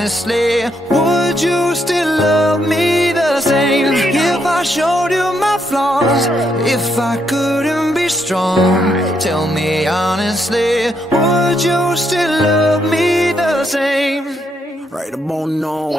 Honestly, would you still love me the same if I showed you my flaws? If I couldn't be strong, tell me honestly, would you still love me the same? Right about now.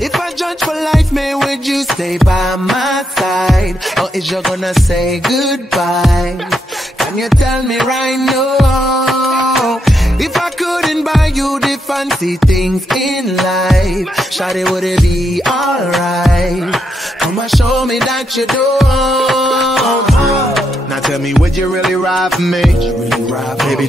If I judge for life, man, would you stay by my side? Or is you gonna say goodbye? Can you tell me right now? If I couldn't buy you fancy things in life, Shawty, would it be alright? Come and show me that you do. Now tell me, would you really ride for me? Baby,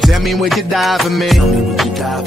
tell me, would you die for me?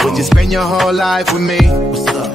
Would you spend your whole life with me?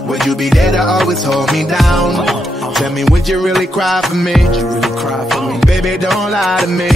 Would you be there to always hold me down? Tell me, would you really cry for me? Baby, don't lie to me.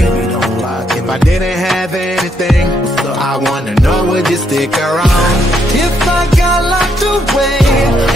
If I didn't have anything, I wanna know, would you stick around? If I got locked away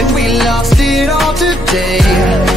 and we lost it all today,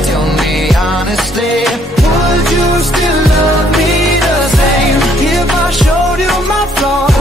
tell me honestly, would you still love me? If I showed you my flaws,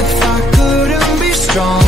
if I couldn't be strong,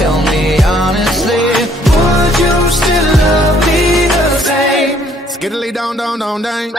tell me honestly, would you still love me the same? Skiddly down, down, down, down.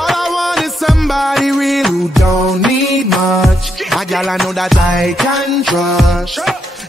All I want is somebody real who don't need much. I know that I can trust.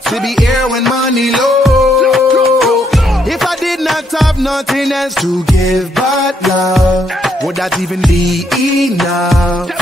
To be here when money low. If I did not have nothing else to give but love, would that even be enough?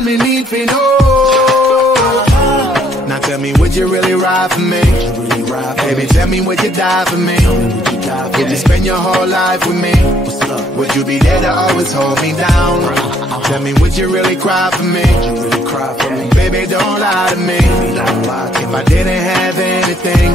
Y'all me need to know. Now tell me, would you really ride for me? Baby, tell me, would you die for me? Would you spend your whole life with me? Would you be there to always hold me down? Tell me, would you really cry for me? Baby, don't lie to me. If I didn't have anything,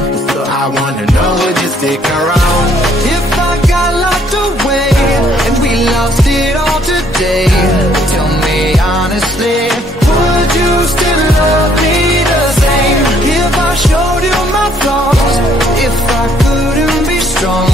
I wanna know, would you stick around? If I got locked away and we lost it all today, tell me honestly, would you still love me the same? If I showed you my flaws, if I couldn't be strong,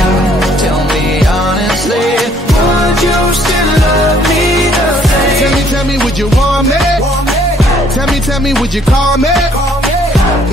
tell me honestly, would you still love me the same? Tell me, tell me, would you want me? Tell me, tell me, would you call me?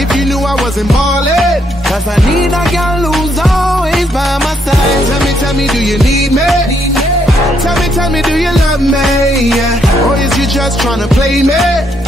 If you knew I wasn't ballin', Cause I need a girl who's always by my side. Tell me, tell me, do you need me? Tell me, tell me, do you love me? Yeah. Or is you just tryna play me?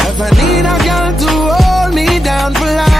Cause I need a girl to hold me down for life.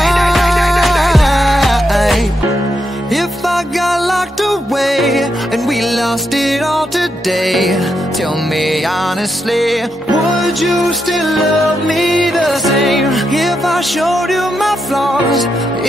I got locked away and we lost it all today, tell me honestly, would you still love me the same? If I showed you my flaws,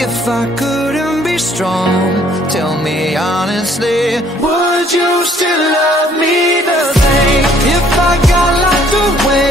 if I couldn't be strong, tell me honestly, would you still love me the same? If I got locked away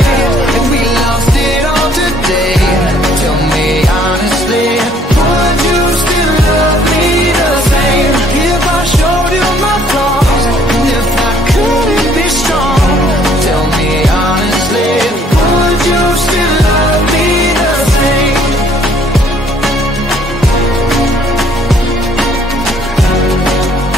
and we lost it all today, tell me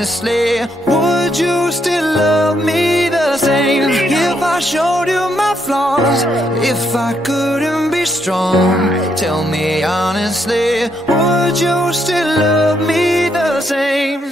Honestly, would you still love me the same if I showed you my flaws? If I couldn't be strong, tell me honestly, would you still love me the same?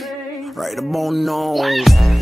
right about now.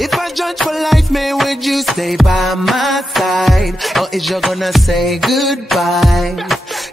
If I judge for life, man, would you stay by my side? Or is you gonna say goodbye?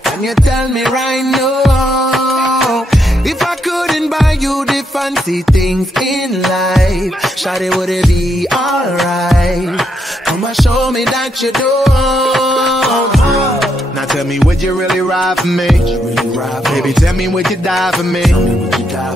Can you tell me right now? If I couldn't buy you the fancy things in life, Shawty, would it be alright? Come and show me that you do. Now tell me, would you really ride for me? Baby, tell me, would you die for me?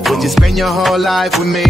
Would you spend your whole life with me?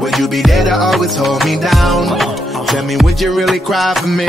Would you be there to always hold me down? Tell me, would you really cry for me?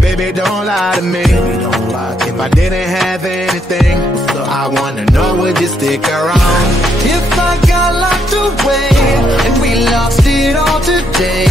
Baby, don't lie to me. If I didn't have anything, I wanna know, would you stick around? If I got locked away and we lost it all today,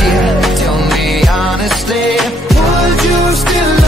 tell me honestly, would you still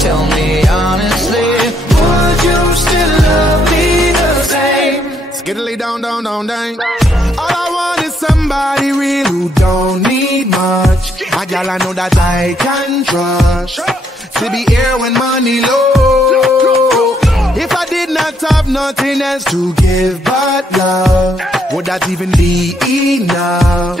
I know that I can trust. To be here when money low. If I did not have nothing else to give but love, would that even be enough?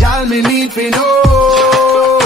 Y'all me need to know.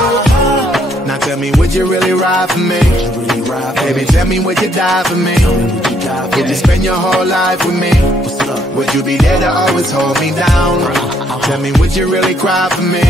Now tell me, would you really ride for me? Baby, tell me, would you die for me? Would you spend your whole life with me? Would you be there to always hold me down? Tell me, would you really cry for me?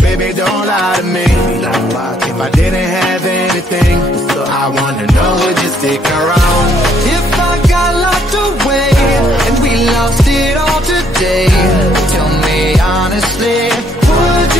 Baby, don't lie to me. If I didn't have anything, I wanna know, would you stick around? If I got locked away and we lost it all today, tell me honestly,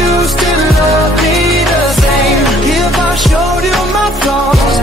you still love me the same? If I showed you my flaws,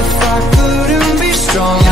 if I couldn't be strong,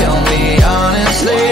tell me honestly,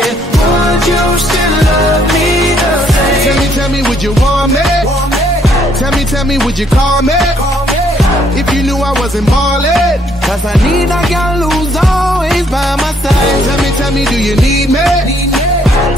would you still love me the same? Tell me, tell me, would you want me? Tell me, tell me, would you call me? If you knew I wasn't ballin', Cause I need a girl who's always by my side. Tell me, tell me, do you need me?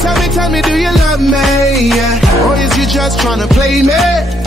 Tell me, tell me, do you love me? Yeah. Or is you just tryna play me?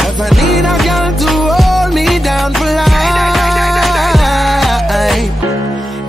If I need a girl to hold me down for life.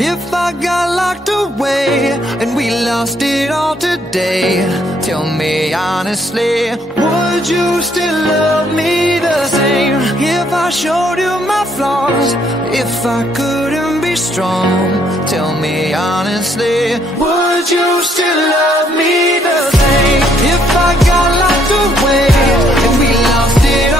If I got locked away and we lost it all today, tell me honestly, would you still love me the same? If I showed you my flaws, if I couldn't be strong, tell me honestly, would you still love me the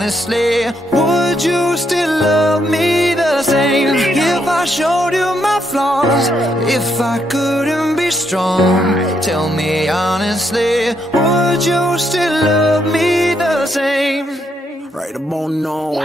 Honestly, would you still love me the same if I showed you my flaws? If I couldn't be strong, tell me honestly, would you still love me the same? Right about now.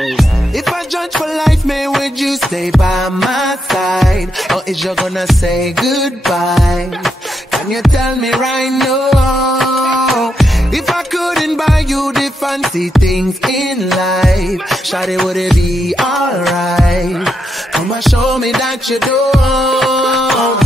If I judge for life, man, would you stay by my side? Or is you gonna say goodbye? Can you tell me right now? If I couldn't buy you the fancy things in life, Shawty, would it be alright? Come and show me that you do.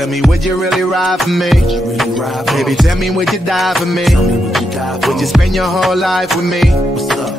Tell me, would you really ride for me? Baby, tell me, would you die for me? Would you spend your whole life with me?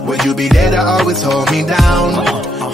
Would you be there to always hold me down?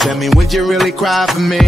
Tell me, would you really cry for me?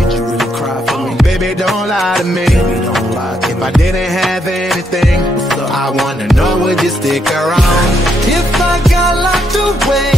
Baby, don't lie to me. If I didn't have anything, I wanna know, would you stick around? If I got locked away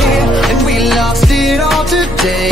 and we lost it all today,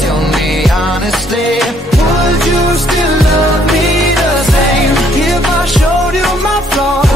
tell me honestly, would you still love me If I showed you my flaws,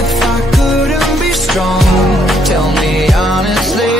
if I couldn't be strong, tell me honestly,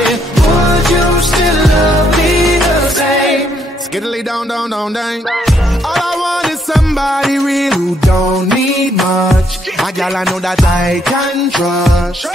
would you still love me the same? Skiddly down, down, down, down. All I want is somebody real who don't need much. A gal I know that I can trust.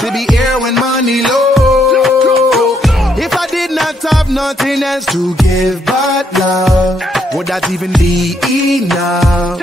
To be here when money low. If I did not have nothing else to give but love, would that even be enough?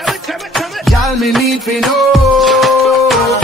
Y'all me need to know.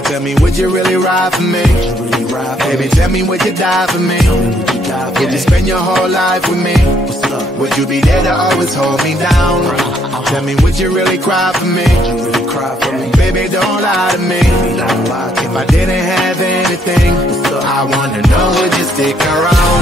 Now tell me, would you really ride for me? Baby, tell me, would you die for me? Would you spend your whole life with me? Would you be there to always hold me down? Tell me, would you really cry for me? Baby, don't lie to me. If I didn't have anything, I wanna know, would you stick around?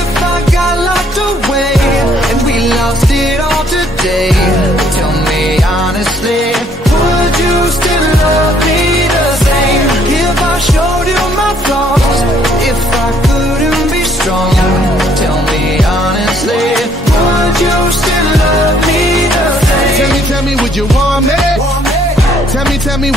If I got locked away and we lost it all today, tell me honestly,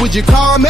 would you call me?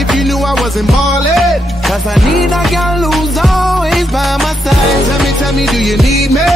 If you knew I wasn't ballin', Cause I need a girl who's always by my side. Tell me, tell me, do you need me?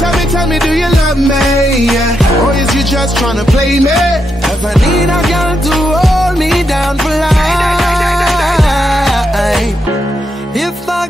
Tell me, tell me, do you love me? Yeah. Or is you just trying to play me? Cause I need a girl to hold me down for life.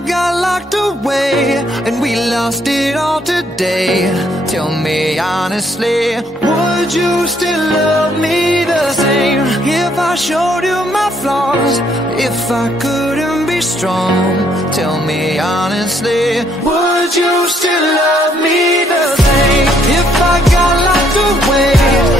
Got locked away and we lost it all today, tell me honestly, would you still love me the same? If I showed you my flaws, if I couldn't be strong, tell me honestly, would you still love me the same? If I got locked away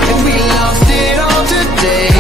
and we lost it all today,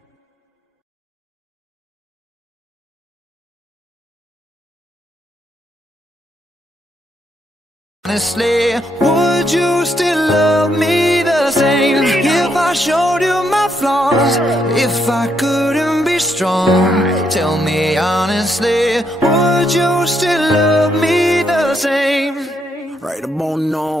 Honestly, would you still love me the same if I showed you my flaws? If I couldn't be strong, tell me honestly, would you still love me the same? Right about now.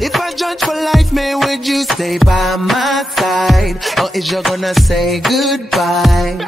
If I judge for life, man, would you stay by my side? Or is you gonna say goodbye?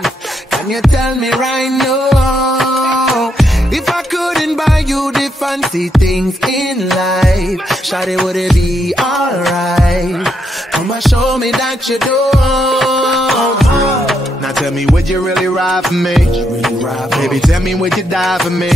Can you tell me right now? Buy you the fancy things in life, Shawty, would it be alright? Come and show me that you don't. Uh-huh. Now tell me, would you really ride for me? Baby, tell me, would you die for me?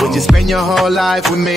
Would you spend your whole life with me?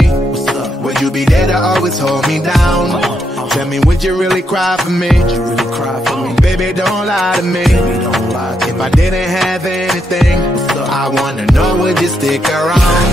Would you be there to always hold me down? Tell me, would you really cry for me? you really cry for me Baby, don't lie to me. If I didn't have anything, so I wanna know, would you stick around?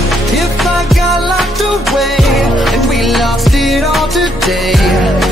If I got locked away and we lost it all today,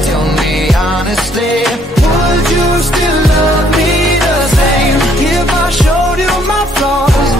tell me honestly, would you still love me the same? If I showed you my flaws,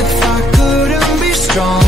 if I couldn't be strong,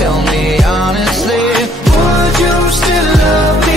tell me honestly, would you still love me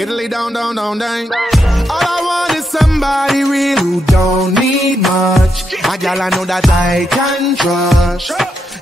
same? Skiddly down, down, down, down. All I want is somebody real who don't need much. A gal I know that I can trust.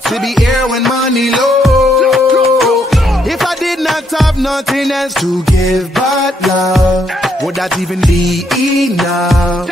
To be here when money low. If I did not have nothing else to give but love, would that even be enough?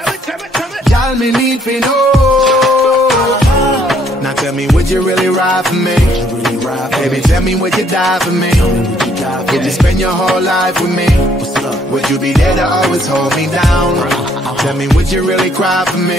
Y'all me need to know. Now tell me, would you really ride for me? Baby, tell me, would you die for me? Would you spend your whole life with me? Would you be there to always hold me down? Tell me, would you really cry for me?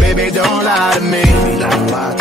Baby, don't lie to me.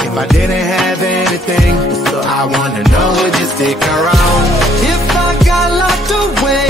If I didn't have anything, I wanna know, would you stick around? If I got locked away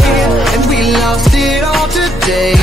and we lost it all today,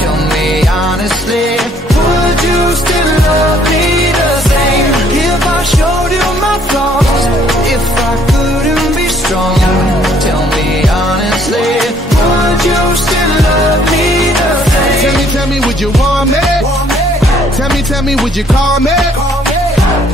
tell me honestly, would you still love me the same? If I showed you my flaws, if I couldn't be strong, tell me honestly, would you still love me the same? Tell me, tell me, would you want me? Tell me, tell me, would you call me?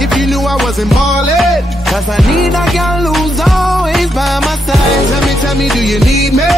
If you knew I wasn't ballin', cause I need a girl who's always by my side. Tell me, tell me, do you need me?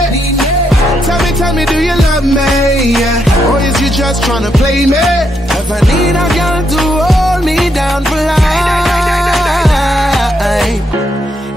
Tell me, tell me, do you love me? Or is you just tryna play me? Cause I need a girl to hold me down for life.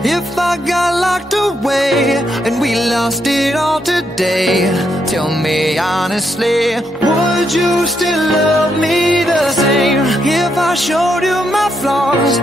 If I got locked away and we lost it all today, tell me honestly, would you still love me the same? If I showed you my flaws,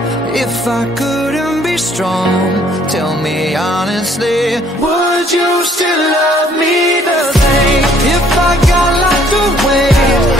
if I couldn't be strong, tell me honestly, would you still love me the same? If I got locked away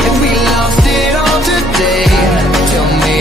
and we lost it all today, tell me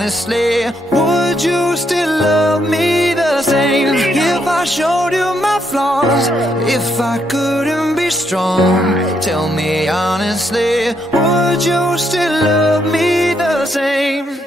Honestly, would you still love me the same if I showed you my flaws? If I couldn't be strong, tell me honestly, would you still love me the same?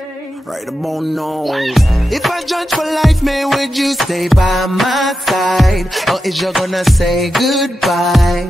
Right about now. If I judge for life, man, would you stay by my side? Or is you gonna say goodbye?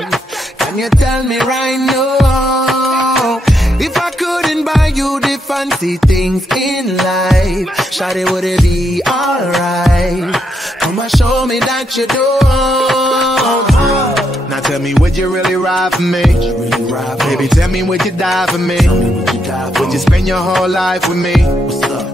Can you tell me right now? If I couldn't buy you the fancy things in life, Shawty, would it be alright? Come and show me that you don't. Now tell me, would you really ride for me? Baby, tell me, would you die for me? Would you spend your whole life with me?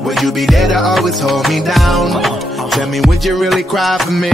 Would you be there to always hold me down? Tell me, would you really cry for me?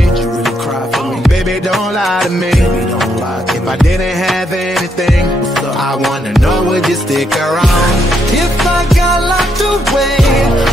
Baby, don't lie to me. If I didn't have anything, I wanna know, would you stick around? If I got locked away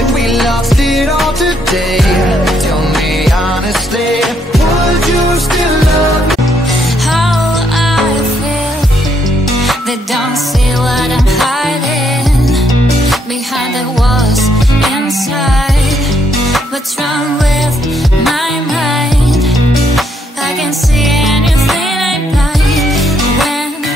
and we lost it all today,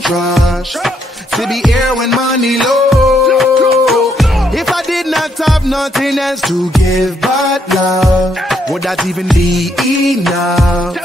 Can. To be here when money low. If I did not have nothing else to give but love, would that even be enough?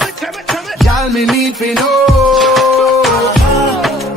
Y'all me need to know.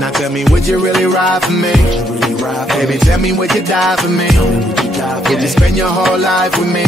Now tell me, would you really ride for me? Baby, tell me, would you die for me? Would you spend your whole life with me?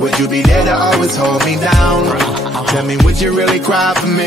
Would you be there to always hold me down? Tell me, would you really cry for me?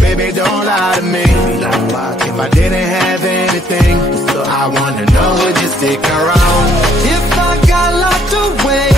Baby, don't lie to me. If I didn't have anything, I wanna know, would you stick around? If I got locked away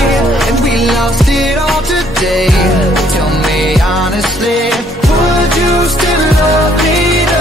and we lost it all today, tell me honestly, would you still love me?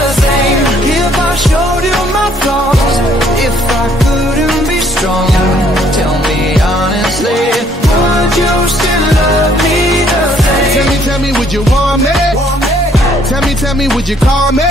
If I showed you my flaws, if I couldn't be strong, tell me honestly, would you still love me the same? Tell me, tell me, would you want me? Tell me, tell me, would you call me?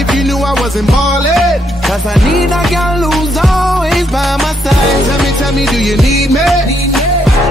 If you knew I wasn't ballin'. Cause I need a girl who's always by my side. Tell me, tell me, do you need me?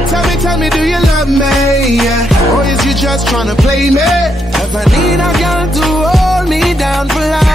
Tell me, tell me, do you love me? Yeah. Or is you just tryna play me? Cause I need a girl to hold me down for life.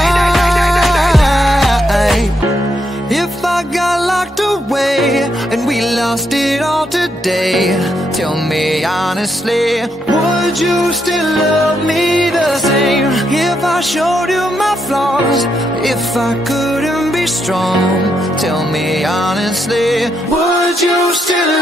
If I got locked away and we lost it all today, tell me honestly, would you still love me the same? If I showed you my flaws, if I couldn't be strong, tell me honestly, would you still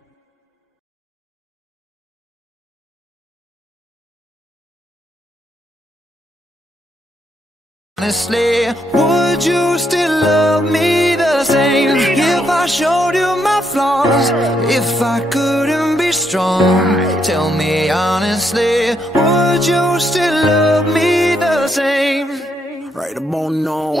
Honestly, would you still love me the same if I showed you my flaws? If I couldn't be strong, tell me honestly, would you still love me the same? Right about now.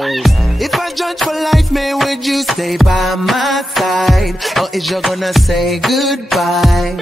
If I judge for life, man, would you stay by my side? Or is you gonna say goodbye?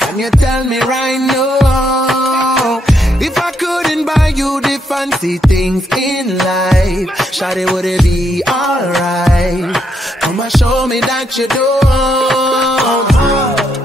Can you tell me right now? If I couldn't buy you the fancy things in life, Shawty, would it be alright? Come and show me that you don't.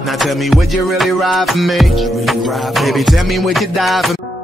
Now tell me, would you really ride for me? Baby, tell me, would you die for me?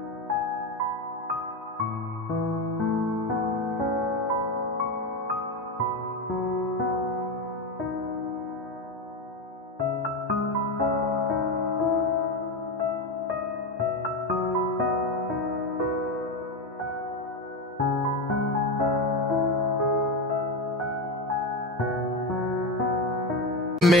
Me?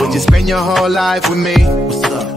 Would you spend your whole life with me?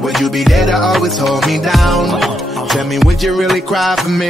Would you be there to always hold me down? Tell me, would you really cry for me?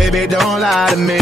Baby, don't lie to me.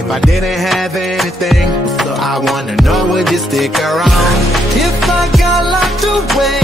If I didn't have anything, I wanna know, would you stick around? If I got locked away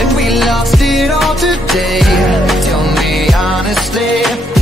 and we lost it all today, tell me honestly,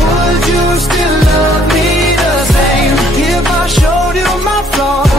would you still love me the same? If I showed you my flaws,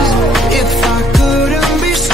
if I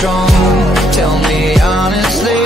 tell me honestly,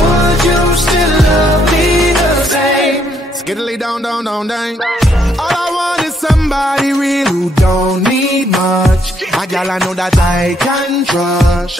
would you still love me the same? Skiddly down, down, down, down. All I want is somebody real who don't need much. A gal I know that I can trust.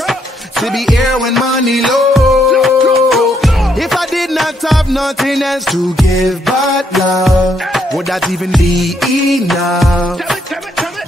To be here when money low. If I did not have nothing else to give but love, would that even be enough?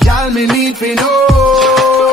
Y'all me need to know.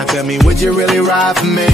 Now tell me, would you really ride for me?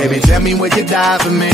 Baby, tell me, would you die for me?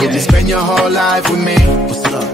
Would you spend your whole life with me?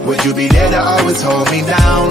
Would you be there to always hold me down?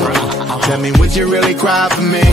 Tell me, would you really cry for me?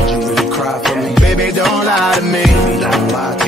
Baby, don't lie to me.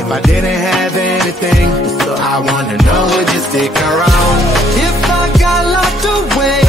If I didn't have anything, I wanna know, would you stick around? If I got locked away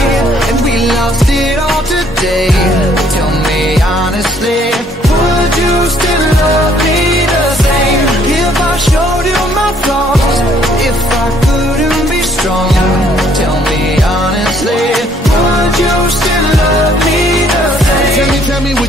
and we lost it all today,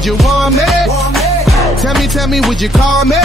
would you want me? Tell me, tell me, would you call me?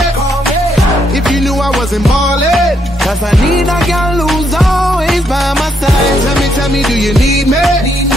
If you knew I wasn't ballin'. Cause I need a girl who's always by my side. Tell me, tell me, do you need me?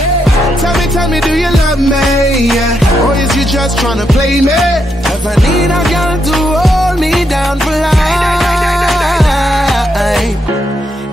Tell me, tell me, do you love me? Yeah. Or is you just tryna play me? Cause I need a girl to hold me down for life.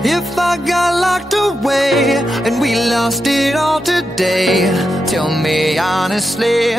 If I got locked away and we lost it all today, tell me honestly,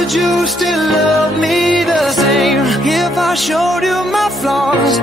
would you still love me the same? If I showed you my flaws,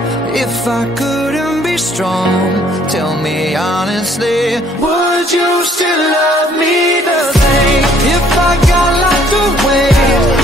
if I couldn't be strong, tell me honestly, would you still love me the same? If I got locked away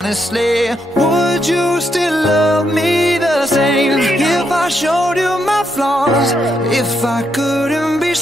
Honestly, would you still love me the same if I showed you my flaws? If I couldn't be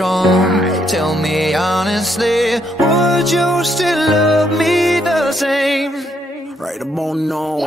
strong, tell me honestly, would you still love me the same? Right about now.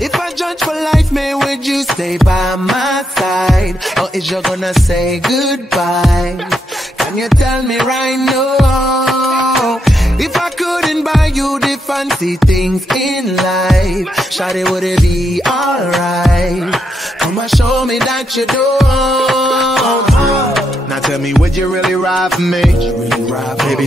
If I judge for life, man, would you stay by my side? Or is you gonna say goodbye? Can you tell me right now? If I couldn't buy you the fancy things in life, Shawty, would it be alright? Come and show me that you don't. Uh-huh. Now tell me, would you really ride for me? Baby,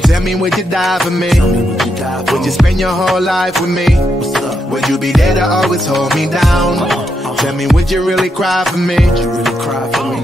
tell me, would you die for me? Would you spend your whole life with me? Would you be there to always hold me down? Tell me, would you really cry for me?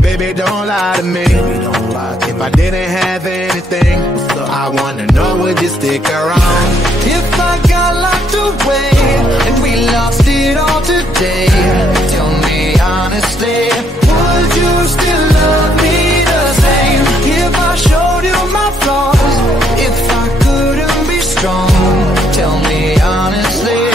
Baby, don't lie to me. If I didn't have anything, I wanna know, would you stick around? If I got locked away and we lost it all today, tell me honestly, would you still love me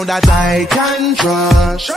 know that I can trust.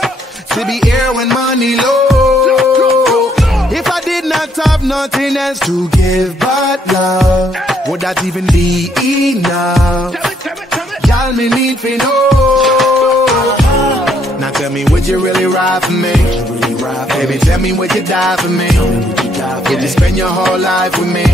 To be here when money low. If I did not have nothing else to give but love, would that even be enough? Y'all me need to know. Now tell me, would you really ride for me? Baby, tell me, would you die for me? Would you spend your whole life with me?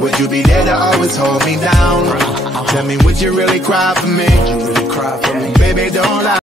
Would you be there to always hold me down? Tell me, would you really cry for me? Baby, don't lie.